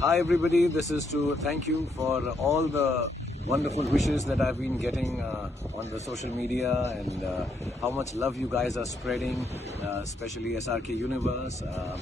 Hi, everybody. This is to thank you for all the wonderful wishes that I've been getting uh, on the social media and uh, how much love you guys are spreading, uh, especially SRK Universe, uh,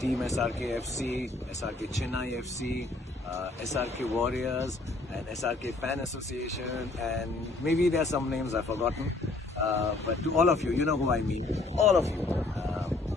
Team SRK FC, SRK Chennai FC, uh, SRK Warriors, and SRK Fan Association, and maybe there are some names I've forgotten. Uh, but to all of you, you know who I mean, all of you.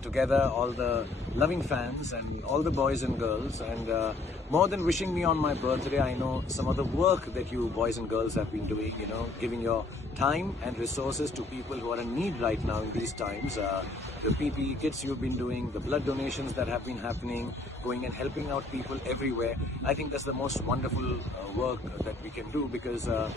Together all the loving fans and all the boys and girls and uh, more than wishing me on my birthday i know some of the work that you boys and girls have been doing you know giving your time and resources to people who are in need right now in these times. Uh, the ppe kits you've been doing the blood donations that have been happening going and helping out people everywhere. I think that's the most wonderful uh, work that we can do because uh,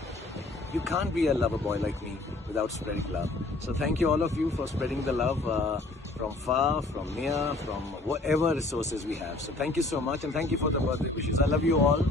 you can't be a lover boy like me without spreading love. So thank you all of you for spreading the love uh, from far, from near, from whatever resources we have. So thank you so much and thank you for the birthday wishes. I love you all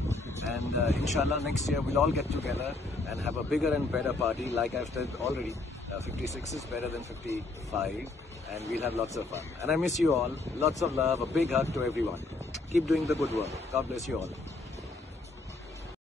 and uh, inshallah next year we'll all get together and have a bigger and better party like I've said already. Uh, 56 is better than 55 and we'll have lots of fun. And I miss you all. Lots of love. A big hug to everyone. Keep doing the good work. God bless you all.